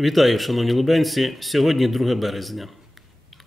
Вітаю, шановні лубенці. Сьогодні 2 березня.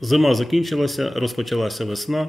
Зима закінчилася, розпочалася весна,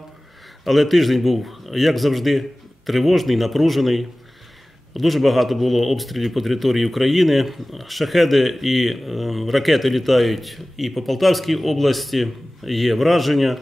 але тиждень був, як завжди, тривожний, напружений. Дуже багато було обстрілів по території України. Шахеди і е, ракети літають і по Полтавській області, є враження.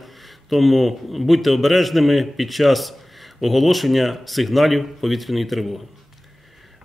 Тому будьте обережними під час оголошення сигналів повітряної тривоги.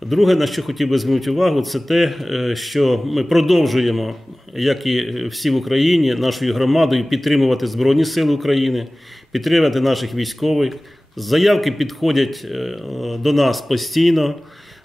Друге, на що хотів би звернути увагу, це те, е, що ми продовжуємо, як і всі в Україні, нашою громадою підтримувати Збройні Сили України, підтримувати наших військових. Заявки підходять е, до нас постійно.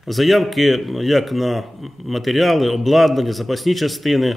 Заявки як на матеріали, обладнання, запасні частини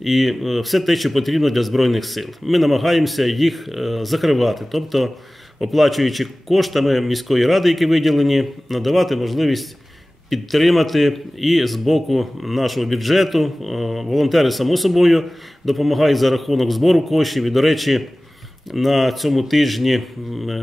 і е, все те, що потрібно для Збройних сил. Ми намагаємося їх закривати, тобто оплачуючи коштами міської ради, які виділені, надавати можливість підтримати і з боку нашого бюджету. Е, волонтери, само собою, допомагають за рахунок збору коштів. І, до речі, на цьому тижні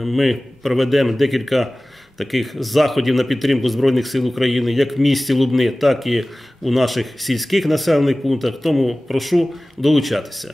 ми проведемо декілька таких заходів на підтримку Збройних сил України, як в місті Лубни, так і у наших сільських населених пунктах. Тому прошу долучатися.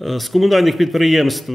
Е, з комунальних підприємств,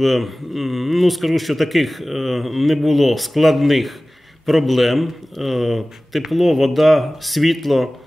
ну скажу, що таких е, не було складних проблем. Е, тепло, вода, світло.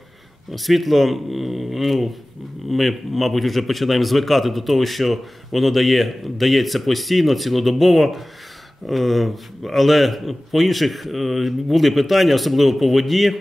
Світло, ну, ми, мабуть, вже починаємо звикати до того, що воно дає, дається постійно, цілодобово. Е, але по інших е, були питання, особливо по воді,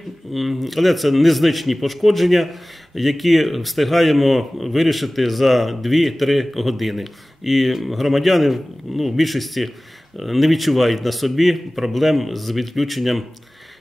але це незначні пошкодження, які встигаємо вирішити за 2-3 години. І громадяни ну, в більшості не відчувають на собі проблем з відключенням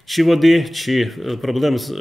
чи води, чи е, проблем з е,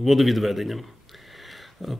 водовідведенням.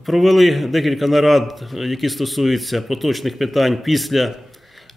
Провели декілька нарад, які стосуються поточних питань після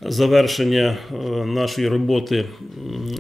завершення е, нашої роботи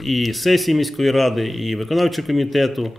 і сесії міської ради, і виконавчого комітету.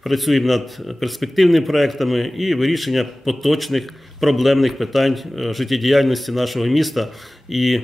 Працюємо над перспективними проектами і вирішення поточних проблемних питань життєдіяльності нашого міста і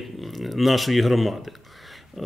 нашої громади.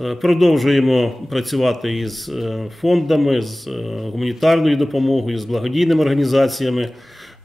Е, продовжуємо працювати із е, фондами, з е, гуманітарною допомогою, з благодійними організаціями.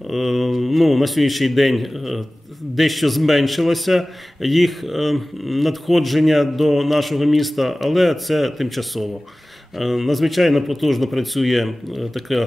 Ну, На сьогоднішній день дещо зменшилося їх надходження до нашого міста, але це тимчасово. Надзвичайно потужно працює такий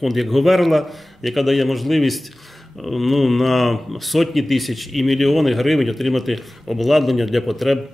фонд, як Говерла, яка дає можливість ну, на сотні тисяч і мільйони гривень отримати обладнання для потреб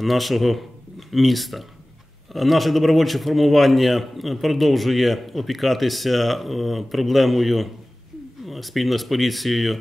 нашого міста. Наше добровольче формування продовжує опікатися е, проблемою е, спільно з поліцією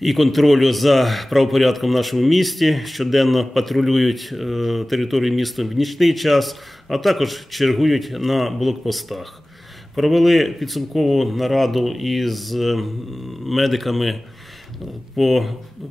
і контролю за правопорядком в нашому місті. Щоденно патрулюють е, територію міста в нічний час, а також чергують на блокпостах. Провели підсумкову нараду із медиками по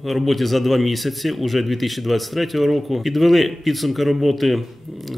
роботі за два місяці, уже 2023 року. Підвели підсумки роботи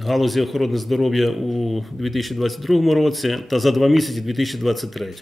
галузі охорони здоров'я у 2022 році та за два місяці 2023.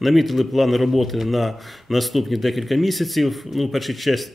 Намітили плани роботи на наступні декілька місяців. Ну,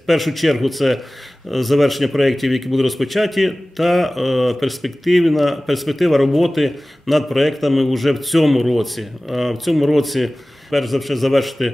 першу чергу це е, завершення проєктів, які були розпочаті, та е, перспективна перспектива роботи над проєктами вже в цьому році. А в цьому році, перш за все, завершити.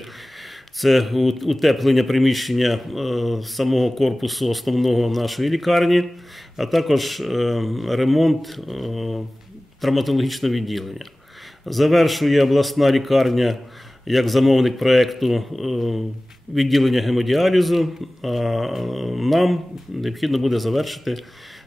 Це утеплення приміщення е, самого корпусу основного нашої лікарні, а також е, ремонт е, травматологічного відділення. Завершує обласна лікарня як замовник проєкту відділення гемодіалізу. А нам необхідно буде завершити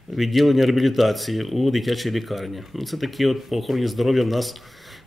відділення реабілітації у дитячій лікарні. Ну, це такі от по охороні здоров'я в нас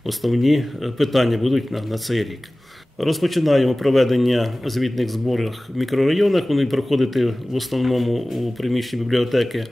основні питання будуть на, на цей рік. Розпочинаємо проведення звітних зборів в мікрорайонах. Вони проходити в основному у приміщенні бібліотеки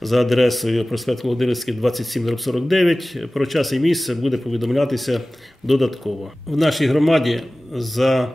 за адресою проспект Володимирський, 2749. Про час і місце буде повідомлятися додатково. В нашій громаді за е,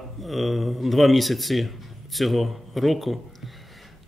два місяці цього року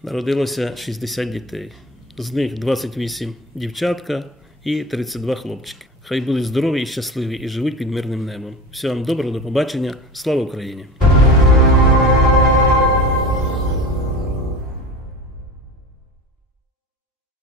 народилося 60 дітей. З них 28 дівчатка і 32 хлопчики. Хай будуть здорові і щасливі і живуть під мирним небом. Всього вам доброго, до побачення. Слава Україні!